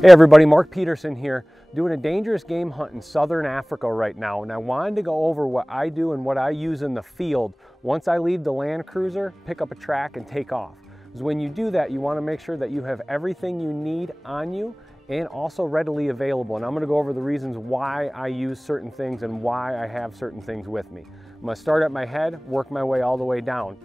Hey everybody, Mark Peterson here, doing a dangerous game hunt in Southern Africa right now. And I wanted to go over what I do and what I use in the field once I leave the Land Cruiser, pick up a track and take off. Because when you do that, you wanna make sure that you have everything you need on you and also readily available. And I'm gonna go over the reasons why I use certain things and why I have certain things with me. I'm gonna start at my head, work my way all the way down.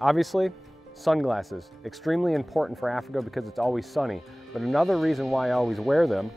Obviously, sunglasses, extremely important for Africa because it's always sunny. But another reason why I always wear them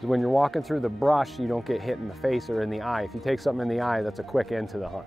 is when you're walking through the brush, you don't get hit in the face or in the eye. If you take something in the eye, that's a quick end to the hunt.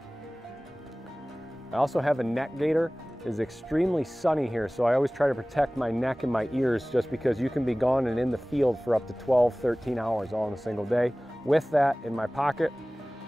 I also have a neck gaiter. It's extremely sunny here, so I always try to protect my neck and my ears just because you can be gone and in the field for up to 12, 13 hours all in a single day. With that in my pocket,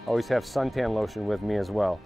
I always have suntan lotion with me as well.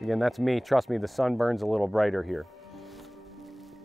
Again, that's me. Trust me, the sun burns a little brighter here.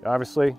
Obviously,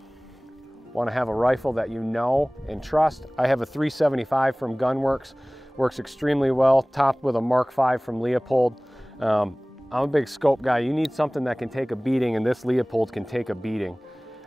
want to have a rifle that you know and trust. I have a 375 from Gunwerks, works extremely well, topped with a Mark V from Leupold. Um, I'm a big scope guy. You need something that can take a beating and this Leupold can take a beating.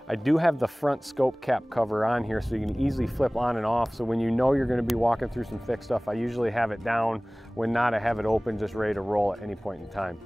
I do have the front scope cap cover on here so you can easily flip on and off. So when you know you're gonna be walking through some thick stuff, I usually have it down. When not, I have it open, just ready to roll at any point in time.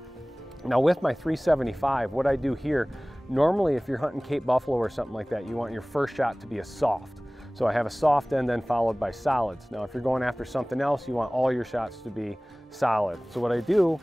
Now with my 375, what I do here, normally if you're hunting Cape Buffalo or something like that, you want your first shot to be a soft. So I have a soft end then followed by solids. Now if you're going after something else, you want all your shots to be solid. So what I do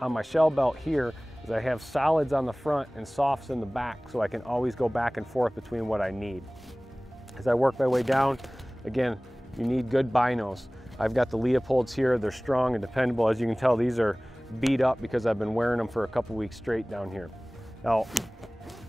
on my shell belt here is I have solids on the front and softs in the back so I can always go back and forth between what I need. As I work my way down, again, you need good binos. I've got the Leupolds here, they're strong and dependable. As you can tell, these are beat up because I've been wearing them for a couple weeks straight down here. Now,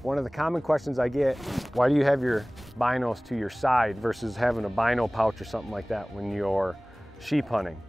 one of the common questions I get, why do you have your binos to your side versus having a bino pouch or something like that when you're sheep hunting?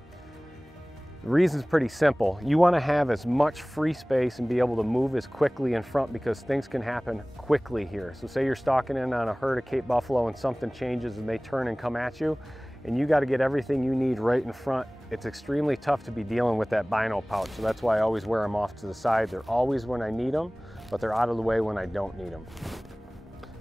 The reason's pretty simple. You wanna have as much free space and be able to move as quickly in front because things can happen quickly here. So say you're stalking in on a herd of Cape Buffalo and something changes and they turn and come at you, and you gotta get everything you need right in front. It's extremely tough to be dealing with that bino pouch. So that's why I always wear them off to the side. They're always when I need them, but they're out of the way when I don't need them.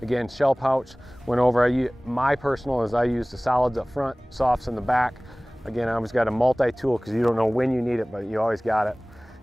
Again, shell pouch went over. I, my personal is I use the solids up front, softs in the back. Again, I always got a multi-tool because you don't know when you need it, but you always got it.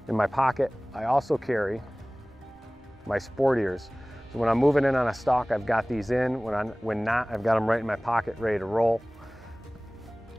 In my pocket, I also carry my sport ears. So when I'm moving in on a stock, I've got these in. When, I'm, when not, I've got them right in my pocket, ready to roll.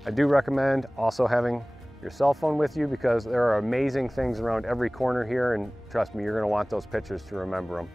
I do recommend also having your cell phone with you because there are amazing things around every corner here and trust me, you're gonna want those pictures to remember them.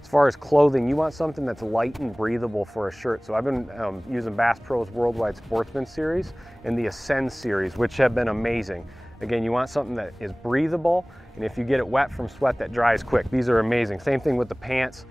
As far as clothing, you want something that's light and breathable for a shirt. So I've been um, using Bass Pro's Worldwide Sportsman series and the Ascend series, which have been amazing. Again, you want something that is breathable, and if you get it wet from sweat, that dries quick. These are amazing. Same thing with the pants.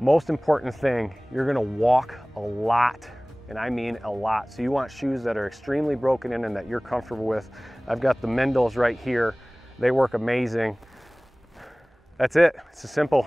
Most important thing, you're gonna walk a lot and I mean a lot. So you want shoes that are extremely broken in and that you're comfortable with. I've got the Meindl's right here. They work amazing. That's it, it's a simple.